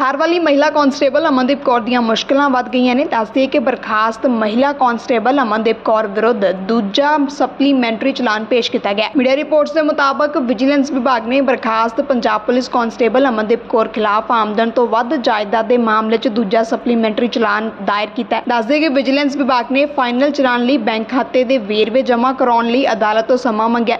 ਥਾਰ ਵਾਲੀ ਮਹਿਲਾ ਕਾਂਸਟੇਬਲ ਅਮਨਦੀਪ ਕੌਰ ਦੀਆਂ ਮੁਸ਼ਕਲਾਂ ਵੱਧ ਗਈਆਂ ਨੇ। ਦੱਸਦੀ ਹੈ ਕਿ ਬਰਖਾਸਤ ਮਹਿਲਾ ਕਾਂਸਟੇਬਲ ਅਮਨਦੀਪ ਕੌਰ ਵਿਰੁੱਧ ਦੂਜਾ ਸਪਲੀਮੈਂਟਰੀ ਚਲਾਨ ਪੇਸ਼ ਕੀਤਾ ਗਿਆ। ਮੀਡੀਆ ਰਿਪੋਰਟਸ ਦੇ ਮੁਤਾਬਕ ਵਿਜੀਲੈਂਸ ਵਿਭਾਗ ਨੇ ਬਰਖਾਸਤ ਪੰਜਾਬ ਪੁਲਿਸ ਕਾਂਸਟੇਬਲ ਅਮਨਦੀਪ ਕੌਰ ਖਿਲਾਫ ਆਮਦਨ ਤੋਂ ਵੱਧ ਜਾਇਦਾਦ ਦੇ ਮਾਮਲੇ 'ਚ ਦੂਜਾ ਸਪਲੀਮੈਂਟਰੀ ਚਲਾਨ ਦਾਇਰ ਕੀਤਾ ਦੱਸਦੇ ਕਿ ਵਿਜੀਲੈਂਸ ਵਿਭਾਗ ਨੇ ਫਾਈਨਲ ਚਲਾਨ ਲਈ ਬੈਂਕ ਖਾਤੇ ਦੇ ਵੇਰਵੇ ਜਮ੍ਹਾਂ ਕਰਾਉਣ ਲਈ ਅਦਾਲਤ ਤੋਂ ਸਮਾਂ ਮੰਗਿਆ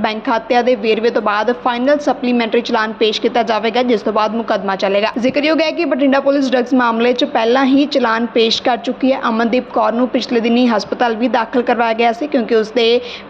ਬੈਂਕ ਖਾਤਿਆਂ ਦੇ ਵੇਰਵੇ ਤੋਂ ਬਾਅਦ ਫਾਈਨਲ ਸਪਲੀਮੈਂਟਰੀ ਚਲਾਨ ਪੇਸ਼ ਕੀਤਾ ਜਾਵੇਗਾ, ਜਿਸ ਤੋਂ ਬਾਅਦ ਮੁਕੱਦਮਾ ਚੱਲੇਗਾ। ਜ਼ਿਕਰਯੋਗ ਹੈ ਕਿ ਬਠਿੰਡਾ ਪੁਲਿਸ ਡਰੱਗਸ ਮਾਮਲੇ 'ਚ ਪਹਿਲਾਂ ਹੀ ਚਲਾਨ ਪੇਸ਼ ਕਰ ਚੁੱਕੀ ਹੈ। ਅਮਨਦੀਪ ਕੌਰ ਨੂੰ ਪਿਛਲੇ ਦਿਨੀ ਹਸਪਤਾਲ ਵੀ ਦਾਖਲ ਕਰਵਾਇਆ ਗਿਆ ਸੀ ਕਿਉਂਕਿ ਉਸ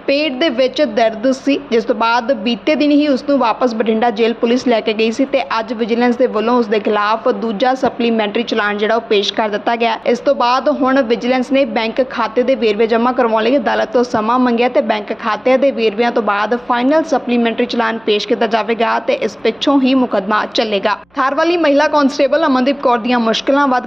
ਪੇਟ ਦੇ ਵਿੱਚ ਦਰਦ ਸੀ। ਜਿਸ ਤੋਂ ਬਾਅਦ ਬੀਤੇ ਦਿਨ ਹੀ ਉਸ ਨੂੰ ਵਾਪਸ ਬਠਿੰਡਾ ਜੇਲ੍ਹ ਪੁਲਿਸ ਲੈ ਕੇ ਗਈ ਸੀ ਤੇ ਅੱਜ ਵਿਜੀਲੈਂਸ ਦੇ ਵੱਲੋਂ ਉਸ ਦੇ ਖਿਲਾਫ ਦੂਜਾ ਸਪਲੀਮੈਂਟਰੀ ਚਲਾਨ ਜਿਹੜਾ ਉਹ ਪੇਸ਼ ਕਰ ਦਿੱਤਾ ਗਿਆ। ਇਸ ਤੋਂ ਬਾਅਦ ਹੁਣ ਵਿਜੀਲੈਂਸ ਨੇ ਬੈਂਕ ਖਾਤੇ ਦੇ ਵੇਰਵੇ ਜਮ੍ਹਾਂ ਕਰਵਾਉਣ ਲਈ ਅਦਾਲਤ ਤੋਂ ਸਮਾਂ ਮੰਗਿਆ ਤੇ ਬੈਂਕ ਖਾਤੇ ਦੇ ਵੇਰਵਿਆਂ ਤੋਂ ਬਾਅਦ ਫਾਈਨਲ ਸਪਲੀਮੈਂਟਰੀ ਚਲਾਨ ਪੇਸ਼ ਕੀਤਾ ਜਾਵੇਗਾ ਤੇ ਇਸ ਪਿੱਛੋਂ ਹੀ ਮੁਕੱਦਮਾ ਚੱਲੇਗਾ। ਥਾਰਵਾਲੀ ਮਹਿਲਾ ਕਾਂਸਟੇਬਲ ਅਮਨਦੀਪ ਕੌਰ ਦੀਆਂ ਮੁਸ਼ਕਲਾਂ ਵੱਧ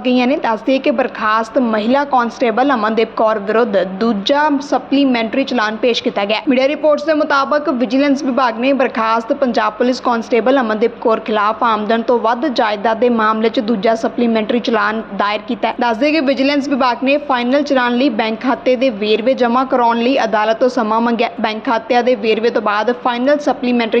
ਗਈਆਂ ਨੇ। ਦੱਸਦੀ ਕਿ ਬਰਖਾਸਤ ਮਹਿਲਾ ਕਾਂਸਟੇਬਲ ਅਮਨਦੀਪ ਕੌਰ ਵਿਰੁੱਧ ਦੂਜਾ ਸਪਲੀਮੈਂਟਰੀ ਚਲਾਨ ਪੇਸ਼ ਕੀਤਾ ਗਿਆ। ਮੀਡੀਆ ਰਿਪੋਰਟਸ ਦੇ ਮੁਤਾਬਕ ਵਿਜੀਲੈਂਸ ਵਿਭਾਗ ਨੇ ਬਰਖਾਸਤ ਪੰਜਾਬ ਪੁਲਿਸ ਕਾਂਸਟੇਬਲ ਅਮਨਦੀਪ ਕੌਰ ਖਿਲਾਫ ਆਮਦਨ ਤੋਂ ਵੱਧ ਜਾਇਦਾਦ ਦੇ ਮਾਮਲੇ 'ਚ ਦੂਜਾ ਸਪਲੀਮੈਂਟਰੀ ਚਲਾਨ ਦਾਇਰ ਕੀਤਾ। ਹੈ ਦੱਸਦੇ ਕਿ ਵਿਜੀਲੈਂਸ ਵਿਭਾਗ ਨੇ ਫਾਈਨਲ ਚਲਾਨ ਲਈ ਬੈਂਕ ਖਾਤੇ ਦੇ ਵੇਰਵੇ ਜਮ੍ਹਾਂ ਕਰਾਉਣ ਲਈ ਅਦਾਲਤ ਤੋਂ ਸਮਾਂ ਮੰਗਿਆ। ਬੈਂਕ ਖਾਤਿਆਂ ਦੇ ਵੇਰਵੇ ਤੋਂ ਬਾਅਦ ਫਾਈਨਲ ਸਪਲੀਮੈਂਟਰੀ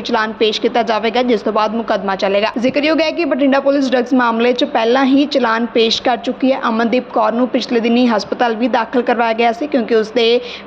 ਚਲਾਨ ਪੇਸ਼ ਕੀਤਾ ਜਾਵੇਗਾ, ਜਿਸ ਤੋਂ ਬਾਅਦ ਮੁਕੱਦਮਾ ਚੱਲੇਗਾ। ਜ਼ਿਕਰਯੋਗ ਹੈ ਕਿ ਬਠਿੰਡਾ ਪੁਲਿਸ ਡਰੱਗਸ ਮਾਮਲੇ 'ਚ ਪਹਿਲਾਂ ਹੀ ਚਲਾਨ ਪੇਸ਼ ਕਰ ਚੁੱਕੀ ਹੈ। ਅਮਨਦੀਪ ਕੌਰ ਨੂੰ ਪਿਛਲੇ ਦਿਨੀ ਹਸਪਤਾਲ ਵੀ ਦਾਖਲ ਕਰਵਾਇਆ ਗਿਆ ਸੀ ਕਿਉਂਕਿ ਉਸ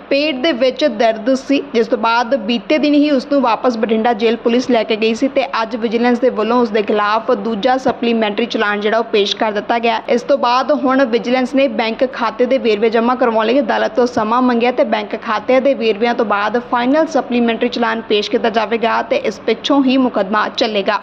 ਪੇਟ ਦੇ ਵਿੱਚ ਦਰਦ ਸੀ। ਜਿਸ ਤੋਂ ਬਾਅਦ ਬੀਤੇ ਦਿਨ ਹੀ ਉਸ ਨੂੰ ਵਾਪਸ ਬਠਿੰਡਾ ਜੇਲ੍ਹ ਪੁਲਿਸ ਲੈ ਕੇ ਗਈ ਸੀ ਤੇ ਅੱਜ ਵਿਜੀਲੈਂਸ ਦੇ ਵੱਲੋਂ ਉਸ ਦੇ ਖਿਲਾਫ ਦੂਜਾ ਸਪਲੀਮੈਂਟਰੀ ਚਲਾਨ ਜਿਹੜਾ ਉਹ ਪੇਸ਼ ਕਰ ਦਿੱਤਾ ਗਿਆ। ਇਸ ਤੋਂ ਬਾਅਦ ਹੁਣ ਵਿਜੀਲੈਂਸ ਨੇ ਬੈਂਕ ਖਾਤੇ ਦੇ ਵੇਰਵੇ ਜਮ੍ਹਾਂ ਕਰਵਾਉਣ ਲਈ ਅਦਾਲਤ ਤੋਂ ਸਮਾਂ ਮੰਗਿਆ ਤੇ ਬੈਂਕ ਖਾਤਿਆਂ ਦੇ ਵੇਰਵਿਆਂ ਤੋਂ ਬਾਅਦ ਫਾਈਨਲ ਸਪਲੀਮੈਂਟਰੀ ਚਲਾਨ ਪੇਸ਼ ਕੀਤਾ ਜਾਵੇਗਾ ਤੇ ਇਸ ਪਿੱਛੋਂ ਹੀ ਮੁਕੱਦਮਾ ਚੱਲੇਗਾ।